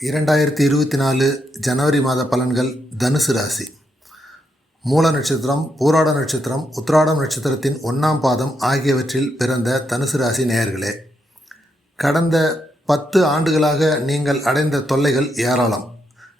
இரண்டாயிரத்தி இருபத்தி நாலு ஜனவரி மாத பலன்கள் தனுசு ராசி. மூல நட்சத்திரம் பூராட நட்சத்திரம் உத்ராடம் நட்சத்திரத்தின் ஒன்றாம் பாதம் ஆகியவற்றில் பிறந்த தனுசு ராசி நேயர்களே கடந்த பத்து ஆண்டுகளாக நீங்கள் அடைந்த தொல்லைகள் ஏராளம்.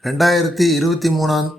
ரெண்டாயிரத்தி இருபத்தி மூணாம்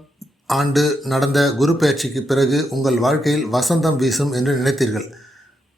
ஆண்டு நடந்த குரு பயிற்சிக்கு பிறகு உங்கள் வாழ்க்கையில் வசந்தம் வீசும் என்று நினைத்தீர்கள்.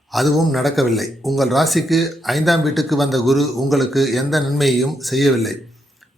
அதுவும் நடக்கவில்லை. உங்கள் ராசிக்கு ஐந்தாம் வீட்டுக்கு வந்த குரு உங்களுக்கு எந்த நன்மையையும் செய்யவில்லை.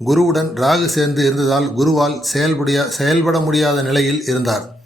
குருவுடன் ராகு சேர்ந்து இருந்ததால் குருவால் செயல்படிய செயல்பட முடியாத நிலையில் இருந்தார்.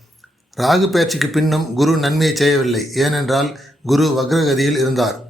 ராகு பயிற்சிக்கு பின்னும் குரு நன்மையை செய்யவில்லை. ஏனென்றால் குரு வக்ரகதியில் இருந்தார்.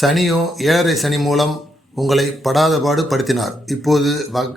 சனியோ ஏழரை சனி மூலம் உங்களை படாதபாடு படுத்தினார். இப்போது வக்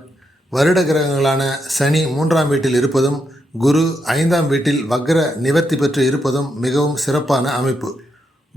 வருட கிரகங்களான சனி மூன்றாம் வீட்டில் இருப்பதும் குரு ஐந்தாம் வீட்டில் வக்ர நிவர்த்தி பெற்று இருப்பதும் மிகவும் சிறப்பான அமைப்பு.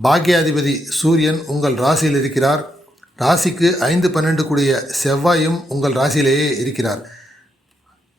பாக்கியாதிபதி சூரியன் உங்கள் ராசியில் இருக்கிறார். ராசிக்கு ஐந்து பன்னெண்டு கூடிய செவ்வாயும் உங்கள் ராசியிலேயே இருக்கிறார்.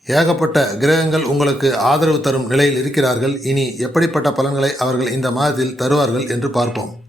ஏகப்பட்ட கிரகங்கள் உங்களுக்கு ஆதரவு தரும் நிலையில் இருக்கிறார்கள். இனி எப்படிப்பட்ட பலன்களை அவர்கள் இந்த மாதத்தில் தருவார்கள் என்று பார்ப்போம்.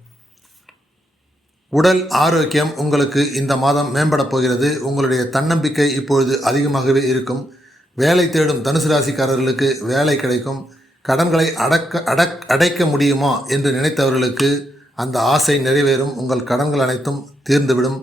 உடல் ஆரோக்கியம் உங்களுக்கு இந்த மாதம் மேம்படப் போகிறது. உங்களுடைய தன்னம்பிக்கை இப்பொழுது அதிகமாகவே இருக்கும். வேலை தேடும் தனுசு ராசிக்காரர்களுக்கு வேலை கிடைக்கும். கடன்களை அடக்க அடக் அடைக்க முடியுமா என்று நினைத்தவர்களுக்கு அந்த ஆசை நிறைவேறும் உங்கள் கடன்கள் அனைத்தும் தீர்ந்துவிடும்.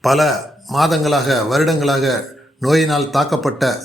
பல மாதங்களாக வருடங்களாக நோயினால் தாக்கப்பட்ட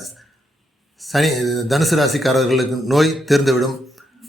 சனி தனுசு ராசிக்காரர்களுக்கு நோய் தீர்ந்துவிடும்.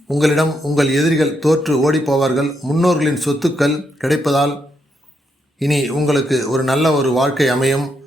உங்களிடம் உங்கள் எதிரிகள் தோற்று ஓடிப்போவார்கள். முன்னோர்களின் சொத்துக்கள் கிடைப்பதால் இனி உங்களுக்கு ஒரு நல்ல ஒரு வாழ்க்கை அமையும்.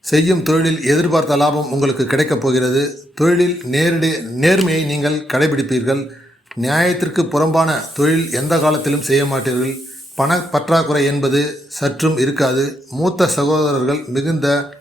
செய்யும் தொழிலில் எதிர்பார்த்த லாபம் உங்களுக்கு கிடைக்கப் போகிறது. தொழிலில் நேரடி நேர்மையை நீங்கள் கடைபிடிப்பீர்கள். நியாயத்திற்கு புறம்பான தொழில் எந்த காலத்திலும் செய்ய மாட்டீர்கள். பண பற்றாக்குறை என்பது சற்றும் இருக்காது. மூத்த சகோதரர்கள் மிகுந்த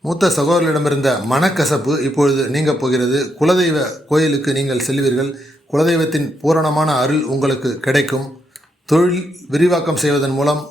மூத்த சகோதரர்களிடமிருந்த மனக்கசப்பு இப்பொழுது நீங்கப் போகிறது. குலதெய்வ கோயிலுக்கு நீங்கள் செல்வீர்கள். குலதெய்வத்தின் பூரணமான அருள் உங்களுக்கு கிடைக்கும். தொழில் விரிவாக்கம் செய்வதன் மூலம்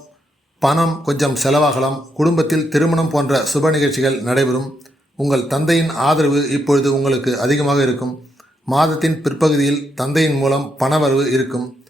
பணம் கொஞ்சம் செலவாகலாம். குடும்பத்தில் திருமணம் போன்ற சுப நிகழ்ச்சிகள் நடைபெறும். உங்கள் தந்தையின் ஆதரவு இப்பொழுது உங்களுக்கு அதிகமாக இருக்கும். மாதத்தின் பிற்பகுதியில் தந்தையின் மூலம் பணவரவு இருக்கும்.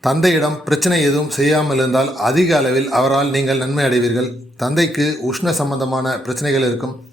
தந்தையிடம் பிரச்சனை எதுவும் செய்யாமல் இருந்தால் அதிக அளவில் அவரால் நீங்கள் நன்மை அடைவீர்கள். தந்தைக்கு உஷ்ண சம்பந்தமான பிரச்சனைகள் இருக்கும்.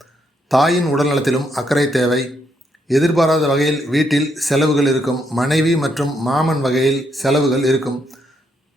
தாயின் உடல்நலத்திலும் அக்கறை தேவை. எதிர்பாராத வகையில் வீட்டில் செலவுகள் இருக்கும். மனைவி மற்றும் மாமன் வகையில் செலவுகள் இருக்கும்.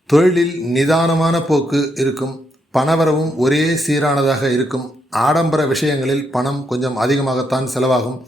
தொழிலில் நிதானமான போக்கு இருக்கும். பணவரவும் ஒரே சீரானதாக இருக்கும். ஆடம்பர விஷயங்களில் பணம் கொஞ்சம் அதிகமாகத்தான் செலவாகும்.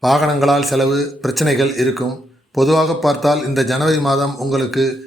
வாகனங்களால் செலவு பிரச்சனைகள் இருக்கும். பொதுவாக பார்த்தால் இந்த ஜனவரி மாதம் உங்களுக்கு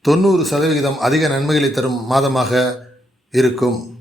தொண்ணூறு சதவிகிதம் அதிக நன்மைகளை தரும் மாதமாக இருக்கும்.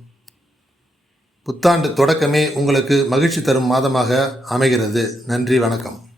புத்தாண்டு தொடக்கமே உங்களுக்கு மகிழ்ச்சி தரும் மாதமாக அமைகிறது. நன்றி வணக்கம்.